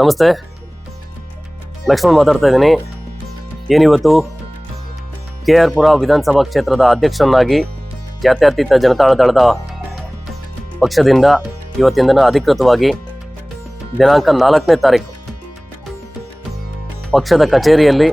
ನಮಸ್ತೆ. ಲಕ್ಷ್ಮಣ್ ಮಾತಾಡ್ತಾ ಇದ್ದೀನಿ. ಏನಿವತ್ತು? ಕೆ ಆರ್ ಪುರ ವಿಧಾನಸಭಾ ಕ್ಷೇತ್ರದ ಅಧ್ಯಕ್ಷರನ್ನಾಗಿ ಜಾತ್ಯತೀತ ಜನತಾಳದಳದ ಪಕ್ಷದಿಂದ ಇವತ್ತಿನ ದಿನ ಅಧಿಕೃತವಾಗಿ ದಿನಾಂಕ ನಾಲ್ಕನೇ ತಾರೀಕು ಪಕ್ಷದ ಕಚೇರಿಯಲ್ಲಿ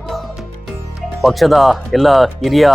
ಪಕ್ಷದ ಎಲ್ಲ ಹಿರಿಯ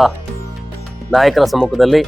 ನಾಯಕರ ಸಮ್ಮುಖದಲ್ಲಿ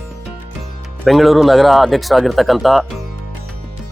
ಬೆಂಗಳೂರು ನಗರ ಅಧ್ಯಕ್ಷರಾಗಿರ್ತಕ್ಕಂಥ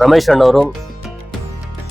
ರಮೇಶ್ ಅಣ್ಣವರು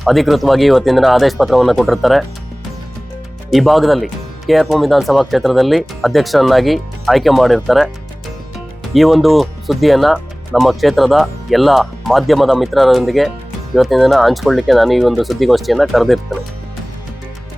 ಅಧಿಕೃತವಾಗಿ ಇವತ್ತಿನ ದಿನ ಆದೇಶ ಪತ್ರವನ್ನು ಕೊಟ್ಟಿರ್ತಾರೆ. ಈ ಭಾಗದಲ್ಲಿ ಕೆ ಆರ್ ಪುರಂ ವಿಧಾನಸಭಾ ಕ್ಷೇತ್ರದಲ್ಲಿ ಅಧ್ಯಕ್ಷರನ್ನಾಗಿ ಆಯ್ಕೆ ಮಾಡಿರ್ತಾರೆ. ಈ ಒಂದು ಸುದ್ದಿಯನ್ನು ನಮ್ಮ ಕ್ಷೇತ್ರದ ಎಲ್ಲ ಮಾಧ್ಯಮದ ಮಿತ್ರರೊಂದಿಗೆ ಇವತ್ತಿನ ದಿನ ಹಂಚ್ಕೊಳ್ಳಿಕ್ಕೆ ನಾನು ಈ ಒಂದು ಸುದ್ದಿಗೋಷ್ಠಿಯನ್ನು ಕರೆದಿರ್ತೇನೆ.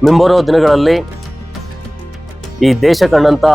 ಮುಂಬರುವ ದಿನಗಳಲ್ಲಿ ಈ ದೇಶ ಕಂಡಂಥ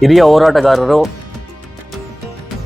ಹಿರಿಯ ಹೋರಾಟಗಾರರು,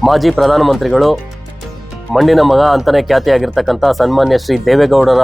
ಮಾಜಿ ಪ್ರಧಾನಮಂತ್ರಿಗಳು ಮಣ್ಣಿನ ಮಗ ಅಂತಲೇ ಖ್ಯಾತಿಯಾಗಿರ್ತಕ್ಕಂಥ ಸನ್ಮಾನ್ಯ ಶ್ರೀ ದೇವೇಗೌಡರ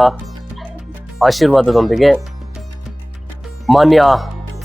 ಆಶೀರ್ವಾದದೊಂದಿಗೆ ಮಾನ್ಯ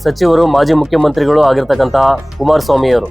ಸಚಿವರು, ಮಾಜಿ ಮುಖ್ಯಮಂತ್ರಿಗಳು ಆಗಿರ್ತಕ್ಕಂತಹ ಕುಮಾರಸ್ವಾಮಿಯವರು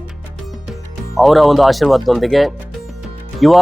ಅವರ ಒಂದು ಆಶೀರ್ವಾದದೊಂದಿಗೆ ಯುವ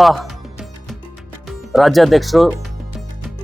ರಾಜ್ಯಾಧ್ಯಕ್ಷರು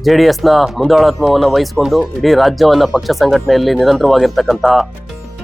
ಜೆ ಡಿ ಎಸ್ನ ಮುಂದಾಳತ್ವವನ್ನು ವಹಿಸಿಕೊಂಡು ಇಡೀ ರಾಜ್ಯವನ್ನು ಪಕ್ಷ ಸಂಘಟನೆಯಲ್ಲಿ ನಿರಂತರವಾಗಿರ್ತಕ್ಕಂತಹ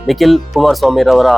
ನಿಖಿಲ್ ಕುಮಾರಸ್ವಾಮಿರವರ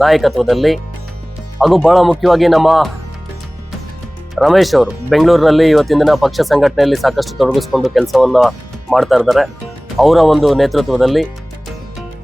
ನಾಯಕತ್ವದಲ್ಲಿ ಹಾಗೂ ಬಹಳ ಮುಖ್ಯವಾಗಿ ನಮ್ಮ ರಮೇಶ್ ಅವರು ಬೆಂಗಳೂರಿನಲ್ಲಿ ಇವತ್ತಿನ ದಿನ ಪಕ್ಷ ಸಂಘಟನೆಯಲ್ಲಿ ಸಾಕಷ್ಟು ತೊಡಗಿಸ್ಕೊಂಡು ಕೆಲಸವನ್ನ ಮಾಡ್ತಾ ಇದ್ದಾರೆ. ಅವರ ಒಂದು ನೇತೃತ್ವದಲ್ಲಿ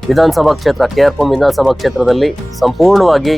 ವಿಧಾನಸಭಾ ಕ್ಷೇತ್ರ, ಕೆ ಆರ್ ಪಂ ವಿಧಾನಸಭಾ ಕ್ಷೇತ್ರದಲ್ಲಿ ಸಂಪೂರ್ಣವಾಗಿ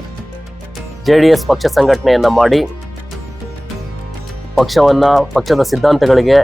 ಜೆ ಡಿ ಎಸ್ ಪಕ್ಷ ಸಂಘಟನೆಯನ್ನ ಮಾಡಿ, ಪಕ್ಷವನ್ನ, ಪಕ್ಷದ ಸಿದ್ಧಾಂತಗಳಿಗೆ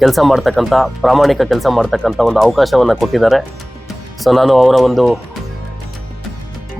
ಕೆಲಸ ಮಾಡ್ತಕ್ಕಂಥ, ಪ್ರಾಮಾಣಿಕ ಕೆಲಸ ಮಾಡ್ತಕ್ಕಂಥ ಒಂದು ಅವಕಾಶವನ್ನು ಕೊಟ್ಟಿದ್ದಾರೆ. ಸೊ ನಾನು ಅವರ ಒಂದು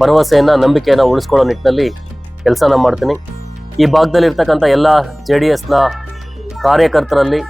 ಭರವಸೆಯನ್ನು, ನಂಬಿಕೆಯನ್ನು ಉಳಿಸ್ಕೊಳ್ಳೋ ನಿಟ್ಟಿನಲ್ಲಿ ಕೆಲಸನ ಮಾಡ್ತೀನಿ. ಈ ಭಾಗದಲ್ಲಿ ಇರ್ತಕ್ಕಂಥ ಎಲ್ಲ ಜೆ ಡಿ ಎಸ್ನ ಕಾರ್ಯಕರ್ತರಲ್ಲಿ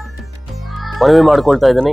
ಮನವಿ ಮಾಡ್ಕೊಳ್ತಾ ಇದ್ದೀನಿ.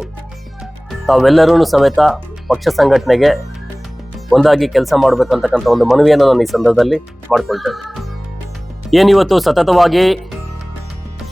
ತಾವೆಲ್ಲರೂ ಸಮೇತ ಪಕ್ಷ ಸಂಘಟನೆಗೆ ಒಂದಾಗಿ ಕೆಲಸ ಮಾಡಬೇಕಂತಕ್ಕಂಥ ಒಂದು ಮನವಿಯನ್ನು ನಾನು ಈ ಸಂದರ್ಭದಲ್ಲಿ ಮಾಡ್ಕೊಳ್ತಾ ಇದ್ದೀನಿ. ಏನಿವತ್ತು ಸತತವಾಗಿ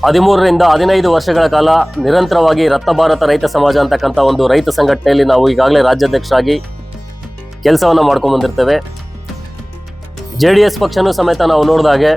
ಹದಿಮೂರರಿಂದ ಹದಿನೈದು ವರ್ಷಗಳ ಕಾಲ ನಿರಂತರವಾಗಿ ರತ್ನ ಭಾರತ ರೈತ ಸಮಾಜ ಅಂತಕ್ಕಂಥ ಒಂದು ರೈತ ಸಂಘಟನೆಯಲ್ಲಿ ನಾವು ಈಗಾಗಲೇ ರಾಜ್ಯಾಧ್ಯಕ್ಷರಾಗಿ ಕೆಲಸವನ್ನು ಮಾಡ್ಕೊಂಡ್ಬಂದಿರ್ತೇವೆ ಜೆ ಡಿ ಎಸ್ ಪಕ್ಷನೂ ಸಮೇತ ನಾವು ನೋಡಿದಾಗೆ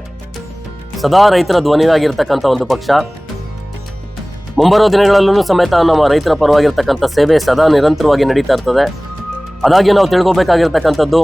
ಸದಾ ರೈತರ ಧ್ವನಿಯಾಗಿರ್ತಕ್ಕಂಥ ಒಂದು ಪಕ್ಷ. ಮುಂಬರುವ ದಿನಗಳಲ್ಲೂ ಸಮೇತ ನಮ್ಮ ರೈತರ ಪರವಾಗಿರ್ತಕ್ಕಂಥ ಸೇವೆ ಸದಾ ನಿರಂತರವಾಗಿ ನಡೀತಾ ಇರ್ತದೆ. ಅದಾಗಿ ನಾವು ತಿಳ್ಕೊಬೇಕಾಗಿರ್ತಕ್ಕಂಥದ್ದು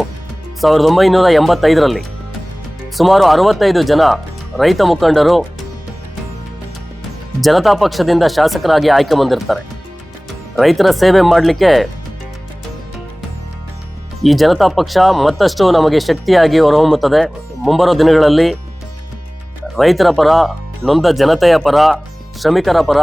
ಸಾವಿರದ ಒಂಬೈನೂರ ಎಂಬತ್ತೈದರಲ್ಲಿ ಸುಮಾರು ಅರವತ್ತೈದು ಜನ ರೈತ ಮುಖಂಡರು ಜನತಾ ಪಕ್ಷದಿಂದ ಶಾಸಕರಾಗಿ ಆಯ್ಕೆ ಬಂದಿರ್ತಾರೆ. ರೈತರ ಸೇವೆ ಮಾಡಲಿಕ್ಕೆ ಈ ಜನತಾ ಪಕ್ಷ ಮತ್ತಷ್ಟು ನಮಗೆ ಶಕ್ತಿಯಾಗಿ ಹೊರಹೊಮ್ಮುತ್ತದೆ. ಮುಂಬರುವ ದಿನಗಳಲ್ಲಿ ರೈತರ ಪರ, ನೊಂದ ಜನತೆಯ ಪರ, ಶ್ರಮಿಕರ ಪರ,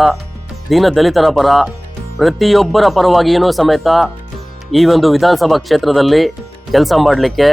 ದೀನ ದಲಿತರ ಪರ, ಪ್ರತಿಯೊಬ್ಬರ ಪರವಾಗಿಯೂ ಸಮೇತ ಈ ಒಂದು ವಿಧಾನಸಭಾ ಕ್ಷೇತ್ರದಲ್ಲಿ ಕೆಲಸ ಮಾಡಲಿಕ್ಕೆ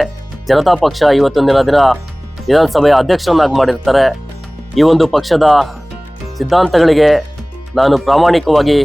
ಜನತಾ ಪಕ್ಷ ಇವತ್ತೊಂದಿನ ದಿನ ವಿಧಾನಸಭೆಯ ಅಧ್ಯಕ್ಷರನ್ನಾಗಿ ಮಾಡಿರ್ತಾರೆ. ಈ ಒಂದು ಪಕ್ಷದ ಸಿದ್ಧಾಂತಗಳಿಗೆ ನಾನು ಪ್ರಾಮಾಣಿಕವಾಗಿ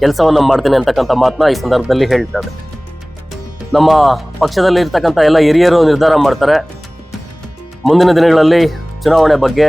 ಕೆಲಸವನ್ನು ಮಾಡ್ತೇನೆ ಅಂತಕ್ಕಂಥ ಮಾತನ್ನ ಈ ಸಂದರ್ಭದಲ್ಲಿ ಹೇಳ್ತಾರೆ ನಮ್ಮ ಪಕ್ಷದಲ್ಲಿ ಇರ್ತಕ್ಕಂಥ ಎಲ್ಲ ಹಿರಿಯರು ನಿರ್ಧಾರ ಮಾಡ್ತಾರೆ. ಮುಂದಿನ ದಿನಗಳಲ್ಲಿ ಚುನಾವಣೆ ಬಗ್ಗೆ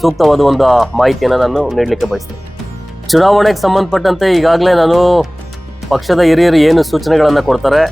ಸೂಕ್ತವಾದ ಒಂದು ಮಾಹಿತಿಯನ್ನು ನಾನು ನೀಡಲಿಕ್ಕೆ ಬಯಸ್ತೇನೆ. ಚುನಾವಣೆಗೆ ಸಂಬಂಧಪಟ್ಟಂತೆ ಈಗಾಗಲೇ ನಾನು ಪಕ್ಷದ ಹಿರಿಯರು ಏನು ಸೂಚನೆಗಳನ್ನು ಕೊಡ್ತಾರೆ,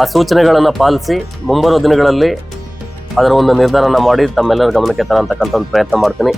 ಆ ಸೂಚನೆಗಳನ್ನು ಪಾಲಿಸಿ ಮುಂಬರುವ ದಿನಗಳಲ್ಲಿ ಅದರ ಒಂದು ನಿರ್ಧಾರನ ಮಾಡಿ ತಮ್ಮೆಲ್ಲರ ಗಮನಕ್ಕೆ ತರಂತಕ್ಕಂಥ ಒಂದು ಪ್ರಯತ್ನ ಮಾಡ್ತೀನಿ.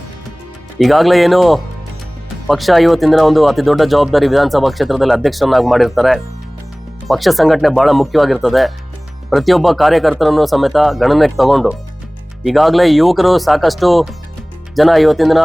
ಈಗಾಗಲೇ ಏನು ಪಕ್ಷ ಇವತ್ತಿನ ದಿನ ಒಂದು ಅತಿ ದೊಡ್ಡ ಜವಾಬ್ದಾರಿ ವಿಧಾನಸಭಾ ಕ್ಷೇತ್ರದಲ್ಲಿ ಅಧ್ಯಕ್ಷರನ್ನಾಗಿ ಮಾಡಿರ್ತಾರೆ. ಪಕ್ಷ ಸಂಘಟನೆ ಭಾಳ ಮುಖ್ಯವಾಗಿರ್ತದೆ. ಪ್ರತಿಯೊಬ್ಬ ಕಾರ್ಯಕರ್ತರನ್ನು ಸಮೇತ ಗಣನೆಗೆ ತಗೊಂಡು ಈಗಾಗಲೇ ಯುವಕರು ಸಾಕಷ್ಟು ಜನ ಇವತ್ತಿನ ದಿನ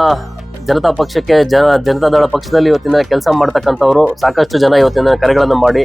ಜನತಾ ಪಕ್ಷಕ್ಕೆ ಜನ ಜನತಾ ದಳ ಪಕ್ಷದಲ್ಲಿ ಇವತ್ತಿನ ಕೆಲಸ ಮಾಡ್ತಕ್ಕಂಥವ್ರು ಸಾಕಷ್ಟು ಜನ ಇವತ್ತಿನ ದಿನ ಕರೆಗಳನ್ನು ಮಾಡಿ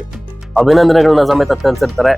ಅಭಿನಂದನೆಗಳನ್ನ ಸಮೇತ ತಿಳಿಸಿರ್ತಾರೆ.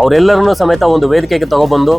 ಅವರೆಲ್ಲರನ್ನೂ ಸಮೇತ ಒಂದು ವೇದಿಕೆಗೆ ತಗೊಬಂದು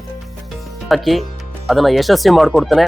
ಹಾಕಿ ಅದನ್ನು ಯಶಸ್ವಿ ಮಾಡಿಕೊಡ್ತೇನೆ.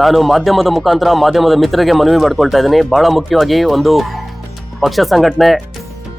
ನಾನು ಮಾಧ್ಯಮದ ಮುಖಾಂತರ ಮಾಧ್ಯಮದ ಮಿತ್ರರಿಗೆ ಮನವಿ ಮಾಡ್ಕೊಳ್ತಾ ಇದ್ದೀನಿ. ಬಹಳ ಮುಖ್ಯವಾಗಿ ಒಂದು ಪಕ್ಷ ಸಂಘಟನೆ,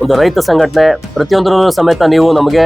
ಒಂದು ರೈತ ಸಂಘಟನೆ, ಪ್ರತಿಯೊಂದರಲ್ಲೂ ಸಮೇತ ನೀವು ನಮಗೆ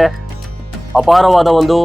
ಅಪಾರವಾದ ಒಂದು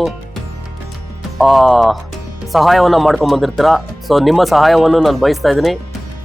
ಸಹಾಯವನ್ನು ಮಾಡ್ಕೊಂಡು ಬಂದಿರ್ತೀರ? ಸೊ ನಿಮ್ಮ ಸಹಾಯವನ್ನು ನಾನು ಬಯಸ್ತಾ ಇದ್ದೀನಿ.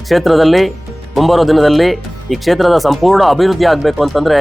ಕ್ಷೇತ್ರದಲ್ಲಿ ಮುಂಬರೋ ದಿನದಲ್ಲಿ ಈ ಕ್ಷೇತ್ರದ ಸಂಪೂರ್ಣ ಅಭಿವೃದ್ಧಿ ಆಗಬೇಕು ಅಂತಂದರೆ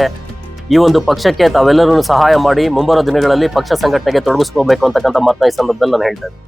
ಈ ಒಂದು ಪಕ್ಷಕ್ಕೆ ತಾವೆಲ್ಲರೂ ಸಹಾಯ ಮಾಡಿ ಮುಂಬರೋ ದಿನಗಳಲ್ಲಿ ಪಕ್ಷ ಸಂಘಟನೆಗೆ ತೊಡಗಿಸ್ಕೋಬೇಕು ಅಂತಕ್ಕಂಥ ಮಾತನ್ನ ಈ ಸಂದರ್ಭದಲ್ಲಿ ನಾನು ಹೇಳ್ತಾ ಇದ್ದೀನಿ.